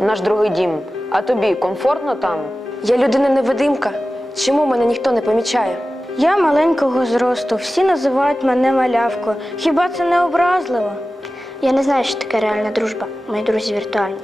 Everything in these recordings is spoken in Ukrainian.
наш другий дім. А тобі комфортно там? Я людина невидимка. Чому мене ніхто не помічає? Я маленького зросту, всі називають мене малявкою. Хіба це не образливо? Я не знаю, що таке реальна дружба. Мої друзі віртуальні.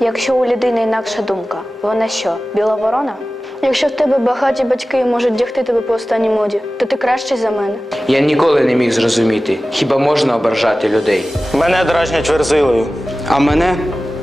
Якщо у людини інакша думка, вона що, біла ворона? Якщо в тебе багаті батьки можуть дягти тебе по останній моді, то ти кращий за мене. Я ніколи не міг зрозуміти, хіба можна ображати людей. Мене дражнять верзилою. А мене?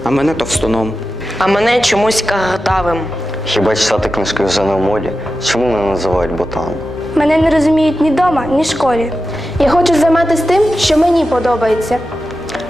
А мене товстоном. А мене чомусь кагатавим. Хіба читати книжки вже не в моді? Чому мене називають ботаном? Мене не розуміють ні вдома, ні в школі. Я хочу займатися тим, що мені подобається.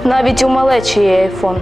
Навіть у малечі є айфон.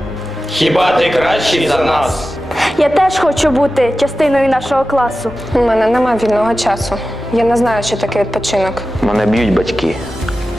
Хіба ти кращий за нас? Я теж хочу бути частиною нашого класу. У мене нема вільного часу. Я не знаю, що таке відпочинок. Мене б'ють батьки.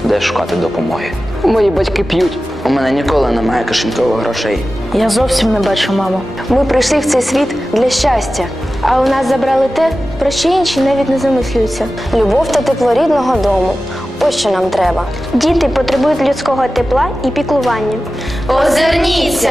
Де шукати допомоги? Мої батьки п'ють. У мене ніколи немає кишенькових грошей. Я зовсім не бачу маму. Ми прийшли в цей світ для щастя. А у нас забрали те, про що інші навіть не замислюються. Любов та тепло рідного дому. Ось що нам треба. Діти потребують людського тепла і піклування. Озирніться!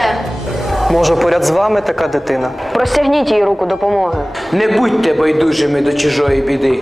Може, поряд з вами така дитина? Простягніть їй руку допомоги. Не будьте байдужими до чужої біди.